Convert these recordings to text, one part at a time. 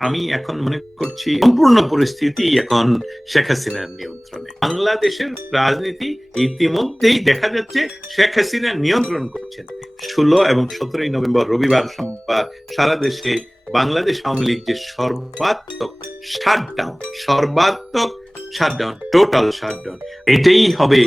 আমি এখন মনে করছি সম্পূর্ণ পরিস্থিতি এখন শেখ হাসিনার নিয়ন্ত্রণে। বাংলাদেশের রাজনীতি ইতিমধ্যেই দেখা যাচ্ছে শেখ হাসিনা নিয়ন্ত্রণ করছেন। ষোলো এবং সতেরোই নভেম্বর রবিবার সোমবার সারা দেশে বাংলাদেশ আওয়ামী লীগ যে সর্বাত্মক শাটডাউন সর্বাত্মক শাটডাউন টোটাল শাটডাউন এটাই হবে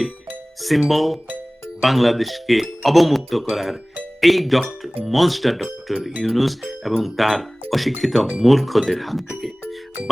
সিম্বল বাংলাদেশকে অবমুক্ত করার এই ডক্টর মনস্টার ডক্টর ইউনুস এবং তার অশিক্ষিত মূর্খদের হাত থেকে।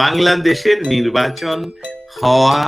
বাংলাদেশের নির্বাচন হওয়া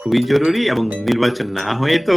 খুবই জরুরি এবং নির্বাচন না হয়ে তো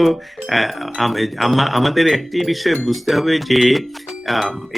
আমাদের একটি বিষয় বুঝতে হবে যে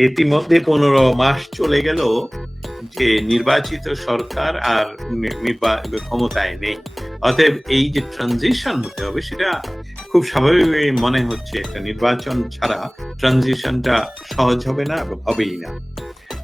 ইতিমধ্যে পনেরো মাস চলে গেল। যে নির্বাচিত সরকার আর ক্ষমতায় নেই। অতএব এই যে ট্রানজিশন হতে হবে, সেটা খুব স্বাভাবিক মনে হচ্ছে একটা নির্বাচন ছাড়া ট্রানজিশনটা সহজ হবে না এবং হবেই না।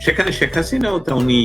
সেখানে শেখ হাসিনাও তো উনি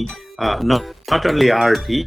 নট অনলি আরটি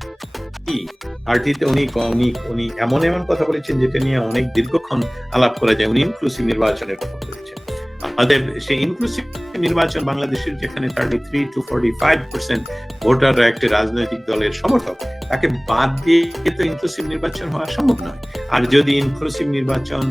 আরটিতে উনি উনি উনি এমন এমন কথা বলেছেন যেটা নিয়ে অনেক দীর্ঘক্ষণ আলাপ করা যায়। উনি ইনক্লুসিভ নির্বাচনের কথা বলেছেন। অতএব সেই ইনক্লুসিভ নির্বাচন বাংলাদেশের যেখানে thirty three to forty five percent ভোটাররা একটি রাজনৈতিক দলের সমর্থক, তাকে বাদ দিয়ে তো ইনক্লুসিভ নির্বাচন হওয়া সম্ভব নয়। আর যদি ইনক্লুসিভ নির্বাচন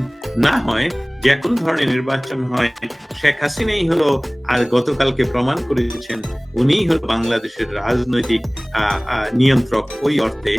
না হয়, যে কোনো ধরনের নির্বাচন হয়, শেখ হাসিনাই হলো, আর গতকালকে প্রমাণ করেছেন, উনিই হলো বাংলাদেশের রাজনৈতিক নিয়ন্ত্রক ওই অর্থে,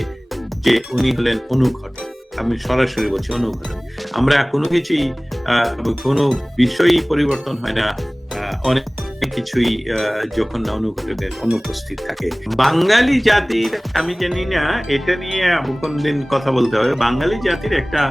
যে উনি হলেন অনুঘটক। আমি সরাসরি বলছি, অনুঘটক। আমরা কোনো কিছুই কোনো বিষয়ই পরিবর্তন হয় না অনেক কিছুই যখন না অনুঘটকের অনুপস্থিত থাকে। বাঙালি জাতির, আমি জানি না, এটা নিয়ে কোনদিন কথা বলতে হবে, বাঙালি জাতির একটা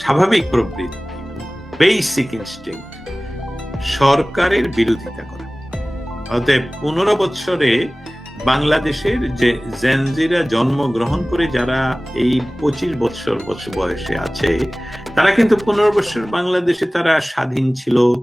স্বাভাবিক প্রবৃত্তি বেসিক ইনস্টিং সরকারের বিরোধিতা করা। অতএব পনেরো বৎসরে বাংলাদেশের যে জেনজিরা জন্মগ্রহণ করে যারা এই পঁচিশ বছর বছর বয়সে আছে, তারা কিন্তু পনেরো বছর বাংলাদেশে তারা স্বাধীন ছিল,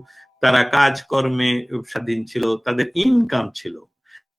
তারা কাজকর্মে স্বাধীন ছিল, তাদের ইনকাম ছিল।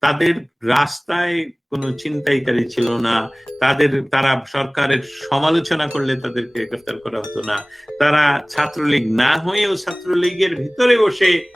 তাদের রাস্তায় কোনো চিন্তাইকারী ছিল না। তাদের, তারা সরকারের সমালোচনা করলে তাদেরকে গ্রেফতার করা হতো না। তারা ছাত্রলীগ না হয়েও ছাত্রলীগের ভিতরে বসে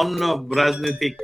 অন্য রাজনৈতিক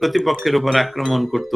প্রতিপক্ষের উপর আক্রমণ করত।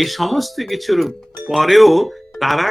এই সমস্ত কিছুর পরেও তারা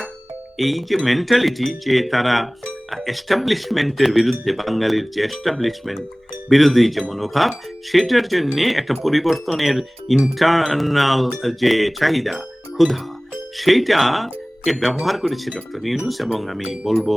এই যে মেন্টালিটি যে তারা এস্টাবলিশমেন্টের বিরুদ্ধে, বাঙালির যে এস্টাবলিশমেন্ট বিরোধী যে মনোভাব, সেটার জন্য একটা পরিবর্তনের ইন্টারনাল যে চাহিদা, ক্ষুধা সেইটা কে ব্যবহার করেছে ডক্টর ইউনুস এবং আমি বলব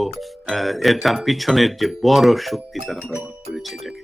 তার পিছনের যে বড় শক্তি তারা ব্যবহার করেছে এটাকে।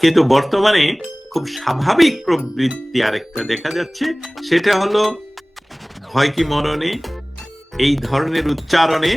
কিন্তু বর্তমানে খুব স্বাভাবিক প্রবৃত্তি আরেকটা দেখা যাচ্ছে, সেটা হলো ভয় কি মরণে? এই ধরনের উচ্চারণে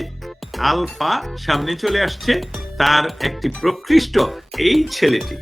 আলফা সামনে চলে আসছে, তার একটি প্রকৃষ্ট এই ছেলেটি।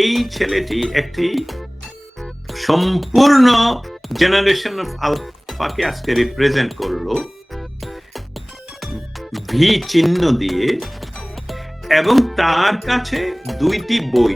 এই ছেলেটি একটি সম্পূর্ণ জেনারেশন অফ আলফাকে আজকে রিপ্রেজেন্ট করল। ভি চিহ্ন দিয়ে এবং তার কাছে দুইটি বই।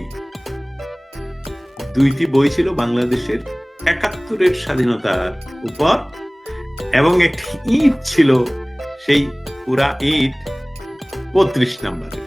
দুইটি বই ছিল বাংলাদেশের একাত্তরের স্বাধীনতার উপর এবং একটি ইট ছিল সেই পুরা ইট বত্রিশ নাম্বারের।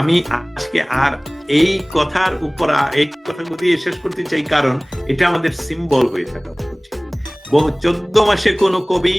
আমি আজকে আর এই কথার উপর এই কথাগুলো দিয়ে শেষ করতে চাই কারণ এটা আমাদের সিম্বল হয়ে থাকা উচিত। বহু চোদ্দ মাসে কোনো কবি,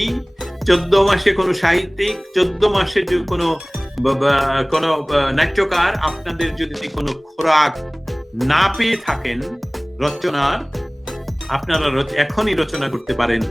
চোদ্দ মাসে কোনো সাহিত্যিক, চোদ্দ মাসে কোনো কোনো নাট্যকার আপনাদের যদি কোনো খোরাক না পেয়ে থাকেন রচনার, আপনারা এখনই রচনা করতে পারেন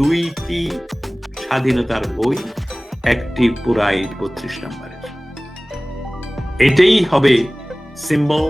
দুইটি স্বাধীনতার বই, একটি পুরাই বত্রিশ নম্বরের। এটাই হবে সিম্বল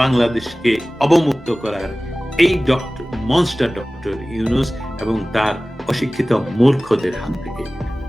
বাংলাদেশকে অবমুক্ত করার এই ডক্টর মনস্টার ডক্টর ইউনুস এবং তার অশিক্ষিত মূর্খদের হাত থেকে।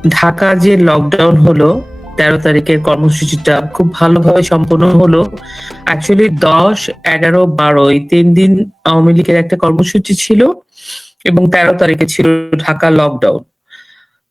ঢাকা যে লকডাউন হলো তেরো তারিখের কর্মসূচিটা খুব ভালোভাবে সম্পন্ন হলো। অ্যাকচুয়ালি দশ, এগারো, বারো এই তিন দিন আওয়ামী লীগের একটা কর্মসূচি ছিল এবং তেরো তারিখে ছিল ঢাকা লকডাউন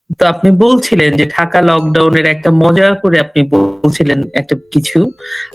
তো আপনি বলছিলেন যে ঢাকা লকডাউনের একটা মজা করে আপনি বলছিলেন একটা কিছু।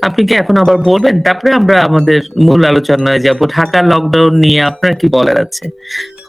আপনি কি এখন আবার বলবেন? তারপরে আমরা আমাদের মূল আলোচনায় যাব। ঢাকা লকডাউন নিয়ে আপনার কি বলার আছে?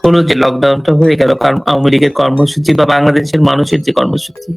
হলো যে লকডাউনটা হয়ে গেল কারণ আওয়ামী লীগের কর্মসূচি বা বাংলাদেশের মানুষের যে কর্মসূচি।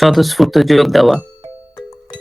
স্বতঃস্ফূর্ত যোগ দেওয়া।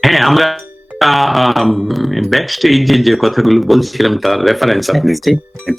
হ্যাঁ আমরা ব্যাক স্টেজে যে কথাগুলো বলছিলাম তার রেফারেন্স আপনি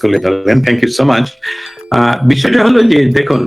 তুলে ধরলেন। থ্যাংক ইউ সো মাচ বিষয়টা হলো যে দেখুন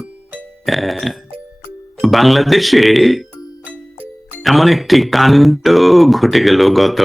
বাংলাদেশে এমন একটি কাণ্ড ঘটে গেল গত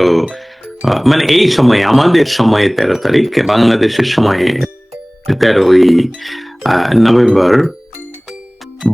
মানে এই সময়ে আমাদের সময়ে তেরো তারিখ বাংলাদেশের সময়ে তেরোই আহ, নভেম্বর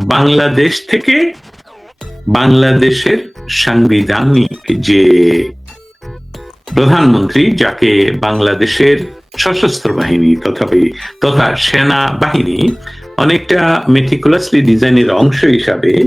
বাংলাদেশ থেকে বাংলাদেশের সাংবিধানিক যে প্রধানমন্ত্রী, যাকে বাংলাদেশের সশস্ত্র বাহিনী তথাপি তথা সেনা বাহিনী অনেকটা মেটিকুলাসলি ডিজাইনের অংশ হিসাবে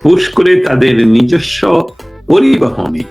পুশ করে তাদের নিজস্ব পরিবহনে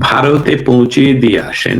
ভারতে পৌঁছে দিয়ে আসেন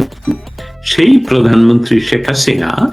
সেই প্রধানমন্ত্রী শেখ হাসিনা,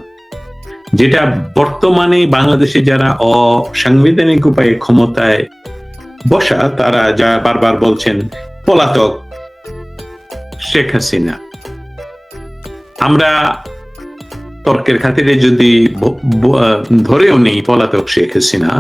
যেটা বর্তমানে বাংলাদেশে যারা অসাংবিধানিক উপায়ে ক্ষমতায় বসা তারা যা বারবার বলছেন, পলাতক শেখ হাসিনা। আমরা তর্কের খাতিরে যদি ধরেও নেই পলাতক শেখ হাসিনা,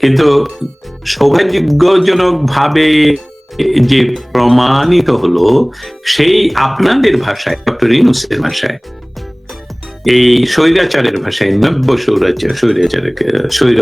কিন্তু সৌভাগ্যজনক ভাবে যে প্রমাণিত হলো, সেই আপনাদের ভাষায়, ডক্টর ইনুসের ভাষায়, এই স্বৈরাচারের ভাষায়, নব্য স্বৈরাচার স্বৈরাচারের স্বৈর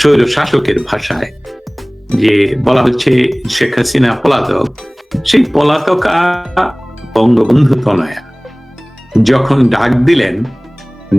স্বৈর শাসকের ভাষায় যে বলা হচ্ছে শেখ হাসিনা পলাতক, সেই পলাতকা বঙ্গবন্ধু তনয়া যখন ডাক দিলেন,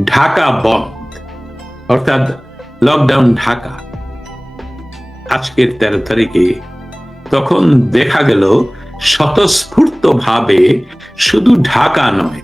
ঢাকা বন্ধ, অর্থাৎ লকডাউন ঢাকা, আজকের তেরো তারিখে, তখন দেখা গেল স্বতঃস্ফূর্ত ভাবে শুধু ঢাকা নয়,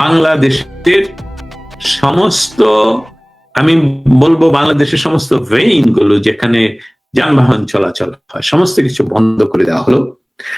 বাংলাদেশের সমস্ত, আমি বলব বাংলাদেশের সমস্ত ভেইনগুলো যেখানে যানবাহন চলাচল হয়। সমস্ত কিছু বন্ধ করে দেওয়া হলো।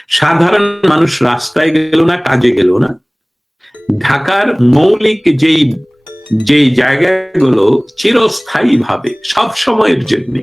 সাধারণ মানুষ রাস্তায় গেল না, কাজে গেল না। ঢাকার মৌলিক যেই যেই জায়গাগুলো চিরস্থায়ী ভাবে সব সময়ের জন্য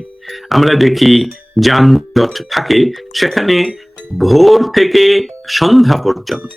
আমরা দেখি যানজট থাকে, সেখানে ভোর থেকে সন্ধ্যা পর্যন্ত।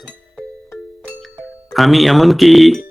আমি এমনকি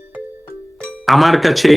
আমার কাছে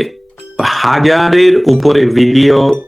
হাজারের উপরে ভিডিও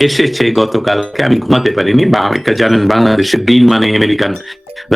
এসেছে গতকালকে, আমি ঘুমাতে পারিনি, বা এটা জানেন বাংলাদেশের দিন মানে আমেরিকান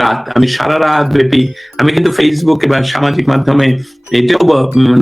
রাত। আমি সারা রাত ব্যাপী, আমি কিন্তু ফেসবুকে বা সামাজিক মাধ্যমে এটাও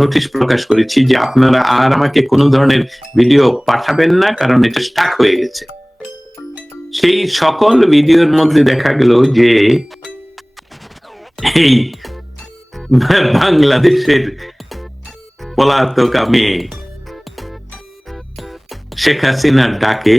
নোটিশ প্রকাশ করেছি যে আপনারা আর আমাকে কোনো ধরনের ভিডিও পাঠাবেন না, কারণ এটা স্টাক হয়ে গেছে। সেই সকল ভিডিওর মধ্যে দেখা গেল যে এই বাংলাদেশের পলাতকা মেয়ে শেখ হাসিনার ডাকে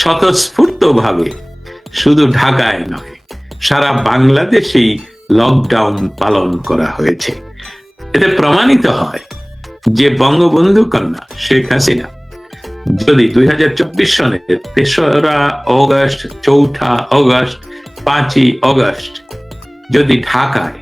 স্বতঃস্ফূর্ত ভাবে শুধু ঢাকায় নয়, সারা বাংলাদেশেই লকডাউন পালন করা হয়েছে। এতে প্রমাণিত হয় যে বঙ্গবন্ধু কন্যা শেখ হাসিনা যদি দুই হাজার চব্বিশ সনের তেসরা অগস্ট, চৌঠা অগস্ট, পাঁচই অগস্ট যদি ঢাকায়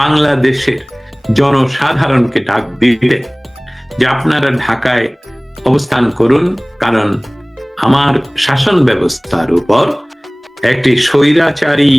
বাংলাদেশের জনসাধারণকে ডাক দিতেন, যে আপনারা ঢাকায় অবস্থান করুন, কারণ আমার শাসন ব্যবস্থার উপর একটি স্বৈরাচারী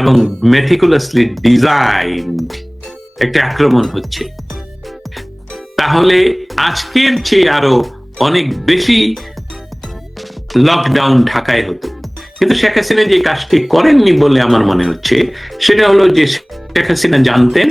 এবং মেথিকুলাসলি ডিজাইন একটা আক্রমণ হচ্ছে। তাহলে আজকের চেয়ে আরও অনেক বেশি লকডাউন ঢাকায় হতো। কিন্তু শেখ হাসিনা যে কাজটি করেননি বলে আমার মনে হচ্ছে, সেটা হলো যে শেখ হাসিনা জানতেন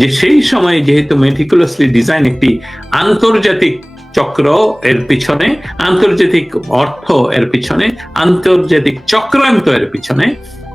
যে সেই সময়ে যেহেতু মেটিকুলাসলি ডিজাইন একটি আন্তর্জাতিক চক্র এর পিছনে, আন্তর্জাতিক অর্থ এর পিছনে, আন্তর্জাতিক চক্রান্ত এর পিছনে।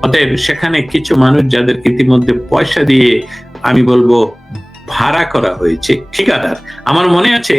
অতএব সেখানে কিছু মানুষ যাদের ইতিমধ্যে পয়সা দিয়ে, আমি বলব, ভাড়া করা হয়েছে। ঠিকাদার আমার মনে আছে,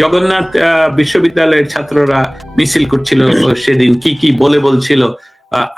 জগন্নাথ বিশ্ববিদ্যালয়ের ছাত্ররা মিছিল করছিল সেদিন কি কি বলে বলছিল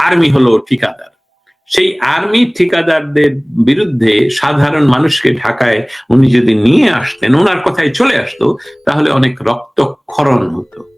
আর্মি হলো ঠিকাদার সেই আর্মি ঠিকাদারদের বিরুদ্ধে সাধারণ মানুষকে ঢাকায় উনি যদি নিয়ে আসতেন, ওনার কথায় চলে আসতো, তাহলে অনেক রক্তক্ষরণ হতো।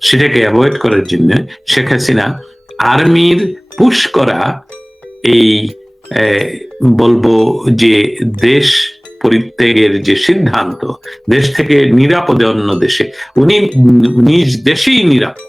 সেটাকে অ্যাভয়েড করার জন্য শেখ হাসিনা আর্মির পুশ করা এই বলব যে দেশ পরিত্যাগের যে সিদ্ধান্ত, দেশ থেকে নিরাপদে অন্য দেশে, উনি নিজ দেশেই নিরাপদ।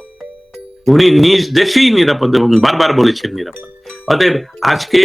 উনি নিজ দেশেই নিরাপদ এবং বারবার বলেছেন নিরাপদ। অতএব আজকে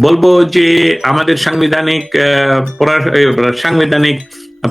বলব যে আমাদের সাংবিধানিক সাংবিধানিক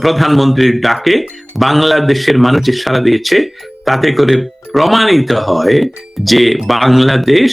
প্রধানমন্ত্রীর ডাকে বাংলাদেশের মানুষ যে সাড়া দিয়েছে, তাতে করে প্রমাণিত হয় যে বাংলাদেশ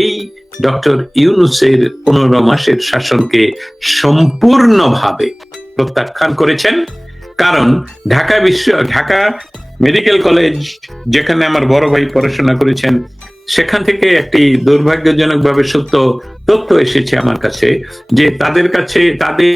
এই ডক্টর ইউনুসের পনেরো মাসের শাসনকে সম্পূর্ণভাবে প্রত্যাখ্যান করেছেন। কারণ ঢাকা বিশ্ব, ঢাকা মেডিকেল কলেজ, যেখানে আমার বড় ভাই পড়াশোনা করেছেন সেখান থেকে একটি দুর্ভাগ্যজনকভাবে সত্য তথ্য এসেছে আমার কাছে যে তাদের কাছে, তাদের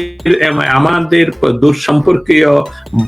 আমাদের দুঃসম্পর্কীয়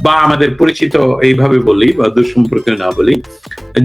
বা আমাদের পরিচিত এইভাবে বলি বা দুঃসম্পর্কীয় না বলি,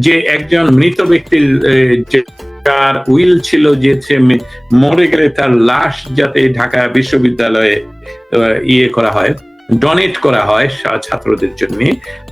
যে একজন মৃত ব্যক্তির তার উইল ছিল যে মরে গেলে তার লাশ যাতে ঢাকা বিশ্ববিদ্যালয়ে ইয়ে করা হয়। ডোনেট করা হয় ছাত্রদের জন্য।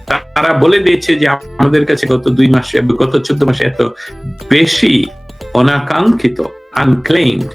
তারা বলে দিয়েছে যে আমাদের কাছে গত দুই মাসে গত চোদ্দ মাসে এত বেশি অনাকাঙ্ক্ষিত আনক্লেইমড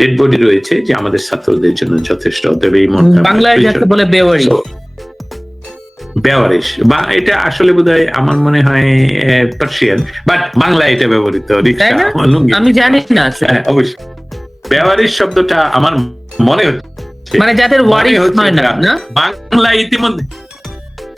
ডেড বডি রয়েছে যে আমাদের ছাত্রদের জন্য যথেষ্ট। অতএব এই মুহূর্তে বাংলায় বলে বেওয়ারি। বেওয়ারিশ বা এটা আসলে বোধহয় আমার মনে হয় পার্সিয়ান বাট বাংলায় এটা ব্যবহৃত। আমি জানি না হ্যাঁ, অবশ্যই। বেওয়ারিশ শব্দটা আমার মনে হচ্ছে মানে যাদের ওয়ারিশ হয় না না? বাংলা ইতিমধ্যে।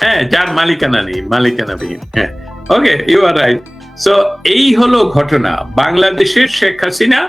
হ্যাঁ যার মালিকানা নেই মালিকানা বিহীন। হ্যাঁ। Okay you are right so এই হলো ঘটনা। বাংলাদেশের শেখ হাসিনা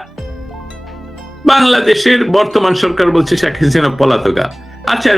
বাংলাদেশের বর্তমান সরকার বলছে শেখ হাসিনা পলাতকা। আচ্ছা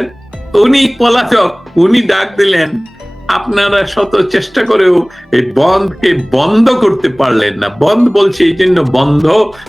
উনি পলাতক উনি ডাক দিলেন আপনারা শত চেষ্টা করেও এই বন্ধকে বন্ধ করতে পারলেন না। বন্ধ বলছে এই জন্য বন্ধ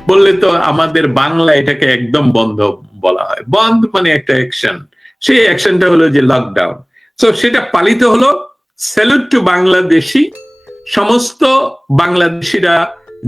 বললে তো আমাদের বাংলা এটাকে একদম বন্ধ। বলা হয়। বন্ধ মানে একটা অ্যাকশন সেই অ্যাকশনটা হলো যে লকডাউন তো সেটা পালিত হলো। Salute to Bangladeshi. সমস্ত বাংলাদেশিরা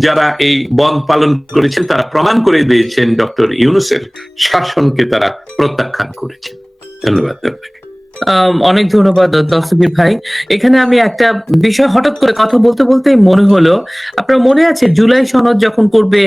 যারা এই বন্ধ পালন করেছেন, তারা প্রমাণ করে দিয়েছেন ডক্টর ইউনুসের শাসনকে তারা প্রত্যাখ্যান করেছেন। ধন্যবাদ আপনাকে। অনেক ধন্যবাদ দস্তগীর ভাই। এখানে আমি একটা বিষয় হঠাৎ করে কথা বলতে বলতে মনে হলো, আপনার মনে আছে জুলাই সনদ যখন করবে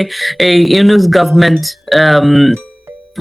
এই ইউনুস গভর্নমেন্ট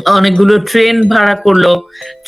অনেকগুলো ট্রেন ভাড়া করল।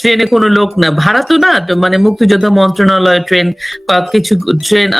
ট্রেনে কোনো লোক না। ভাড়া তো না মানে মুক্তিযোদ্ধা মন্ত্রণালয় ট্রেন বা কিছু ট্রেন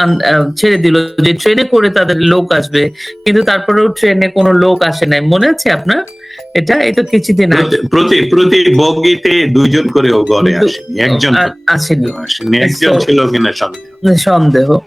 ছেড়ে দিল যে ট্রেনে করে তাদের লোক আসবে। কিন্তু তারপরেও ট্রেনে কোনো লোক আসে নাই। মনে আছে আপনার? এটা এই তো কিছুদিন প্রতি- প্রতি বগিতে দুইজন করেও গড়ে আসেনি একজন আসেনি। একজন ছিল কিনা সন্দেহ। সন্দেহ।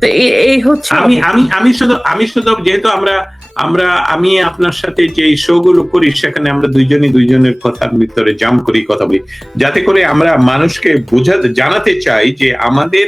তো এই হচ্ছে আমি আমি আমি শুধু আমি শুধু যেহেতু আমরা আমরা, আমি আপনার সাথে যে শো গুলো করি, সেখানে আমরা দুইজনই দুইজনের কথার ভিতরে জাম করি, কথা বলি। যাতে করে আমরা মানুষকে বোঝাতে জানাতে চাই যে আমাদের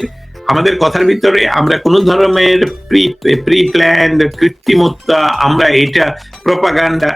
আমাদের কথার ভিতরে আমরা কোন ধরনের প্রি প্রি প্ল্যান কৃত্রিমত্তা আমরা এটা প্রপাগান্ডা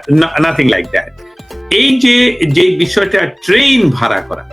নাথিং লাইক দ্যাট এই যে যে বিষয়টা ট্রেন ভাড়া করা।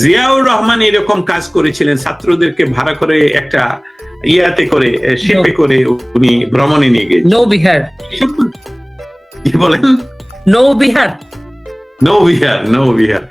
জিয়াউর রহমান এরকম কাজ করেছিলেন, ছাত্রদেরকে ভাড়া করে একটা ইয়াতে করে শিপে করে উনি ভ্রমণে নিয়ে গেছেন নৌ বিহার কি বলেন? নৌ বিহার নৌ বিহার নৌ বিহার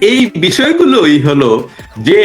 এই বিষয়গুলোই হলো যে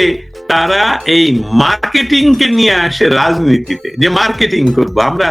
তারা এই মার্কেটিং কে নিয়ে আসে রাজনীতিতে যে মার্কেটিং করব। আমরা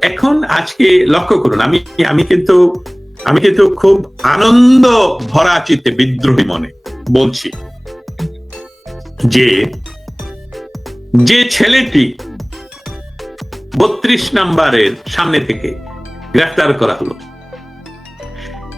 এখন আজকে লক্ষ্য করুন আমি আমি কিন্তু আমি কিন্তু খুব আনন্দ ভরা চিত্তে বিদ্রোহী মনে বলছি যে যে ছেলেটি বত্রিশ নাম্বারের সামনে থেকে গ্রেফতার করা হলো।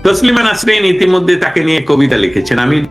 তসলিমা নাসরিন ইতিমধ্যে তাকে নিয়ে কবিতা লিখেছেন। আমি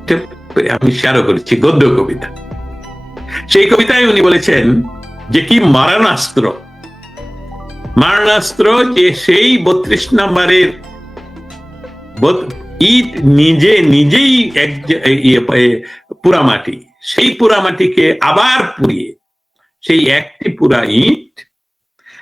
আমি শেয়ারও করেছি, গদ্য কবিতা। সেই কবিতায় উনি বলেছেন যে কি মারণাস্ত্র। মারণাস্ত্র যে সেই বত্রিশ নাম্বারের ইট নিজে নিজেই এক পুরামাটি। সেই পুরামাটিকে আবার পুড়িয়ে, সেই একটি পুরা ইট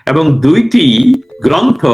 এবং দুইটি গ্রন্থ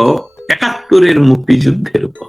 একাত্তরের মুক্তিযুদ্ধের উপর।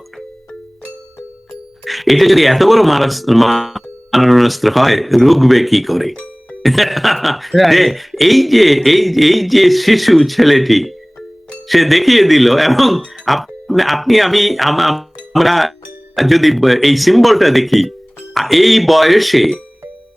এটা যদি এত বড় মারণাস্ত্র হয় রুখবে কি করে? যে এই যে এই এই যে শিশু ছেলেটি সে দেখিয়ে দিল এবং আপনি- আপনি আমি আমরা যদি এই সিম্বলটা দেখি এই বয়সে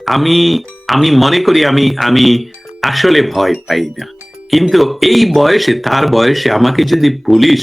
আমি আমি মনে করি আমি আমি আসলে ভয় পাই না। কিন্তু এই বয়সে তার বয়সে আমাকে যদি পুলিশ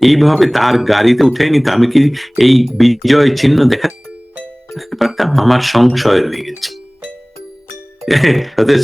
এইভাবে তার গাড়িতে উঠে নিত আমি কি এই বিজয় চিহ্ন দেখাতে পারতাম? আমার সংশয় রয়ে গেছে।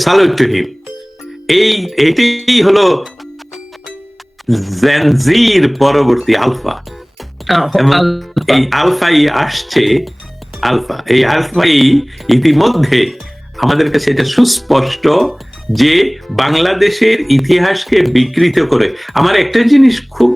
সালুট টু হিম এই এটাই হলো জেনজির পরবর্তী আলফা। এই আলফাই আসছে আলফা। এই আলফাই ইতিমধ্যে আমাদের কাছে এটা সুস্পষ্ট যে বাংলাদেশের ইতিহাসকে বিকৃত করে। আমার একটা জিনিস খুব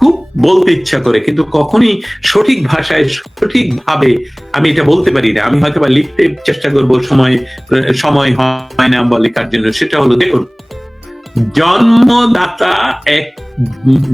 খুব বলতে ইচ্ছা করে, কিন্তু কখনই সঠিক ভাষায় সঠিক ভাবে আমি এটা বলতে পারি না। আমি হয়তো বা লিখতে চেষ্টা করব, সময় সময় হয় না বা লেখার জন্য, সেটা হলো দেখুন জন্মদাতা এক,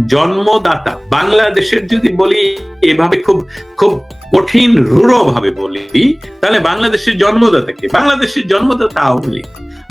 জন্মদাতা বাংলাদেশের যদি বলি এভাবে খুব খুব কঠিন রূঢ় ভাবে বলি, তাহলে বাংলাদেশের জন্মদাতাকে বাংলাদেশের জন্মদাতা আওয়ামী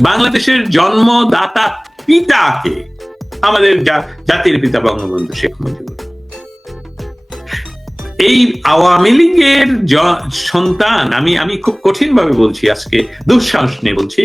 বাংলাদেশের জন্মদাতা পিতাকে আমাদের জাতির পিতা বঙ্গবন্ধু শেখ মুজিবুর। এই আওয়ামী লীগের সন্তান, আমি আমি খুব কঠিন ভাবে বলছি আজকে, দুঃসাহস নিয়ে বলছি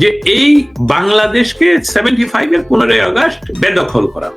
যে এই বাংলাদেশকে সেভেন্টি ফাইভ এর পনেরোই আগস্ট বেদখল করা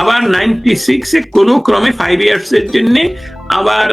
আবার নাইনটি সিক্সে কোনো ক্রমে ফাইভ ইয়ার্স এর জন্য আবার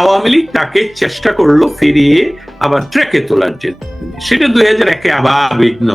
আওয়ামী লীগ তাকে চেষ্টা করল ফিরিয়ে, আবার ট্রেকে তোলার জন্য সেটা দুই হাজার একে আবার বিঘ্ন।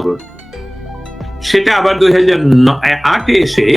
সেটা আবার দুই হাজার আটে এসে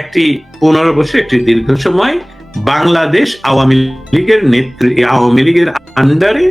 একটি পনেরো বছর একটি দীর্ঘ সময় বাংলাদেশ আওয়ামী লীগের নেতৃ আওয়ামী লীগের আন্ডারে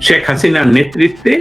শেখ হাসিনার নেতৃত্বে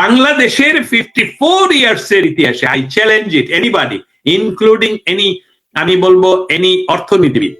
বাংলাদেশের ফিফটি ফোর ইয়ার্স এর ইতিহাসে I challenge it anybody including any আমি বলব এনি অর্থনীতিবিদ,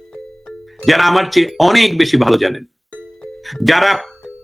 যারা আমার চেয়ে অনেক বেশি ভালো জানেন। যারা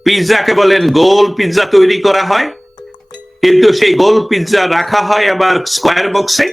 পিৎজাকে বলেন গোল পিৎজা তৈরি করা হয়, কিন্তু সেই গোল পিৎজা রাখা হয় আবার স্কোয়ার বক্সে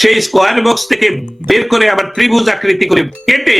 সেই স্কোয়ার বক্স থেকে বের করে আবার ত্রিভুজ আকৃতি করে কেটে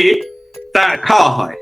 তা খাওয়া হয়।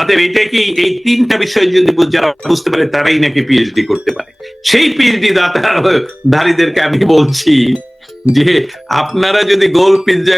অতএব এটা কি এই তিনটা বিষয় যদি যারা বুঝতে পারে তারাই নাকি পিএইচডি করতে পারে। সেই পিএইচডি দাতা ধারীদেরকে আমি বলছি যে আপনারা যদি গোল পিৎজা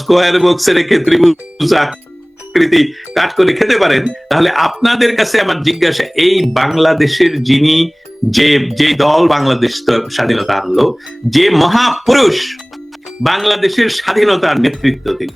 স্কোয়ার বক্সে রেখে ত্রিভুজ আকৃতি কাট করে খেতে পারেন, তাহলে আপনাদের কাছে আমার জিজ্ঞাসা, এই বাংলাদেশের যিনি যে যে দল বাংলাদেশ স্বাধীনতা আনলো, যে মহাপুরুষ বাংলাদেশের স্বাধীনতার নেতৃত্ব দিল,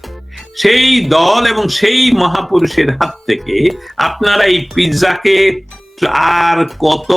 সেই দল এবং সেই মহাপুরুষের হাত থেকে আপনারা এই পিৎজাকে আর কত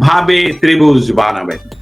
ভাবে ত্রিভুজ বানাবেন?